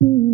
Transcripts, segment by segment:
Bye.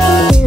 Bye.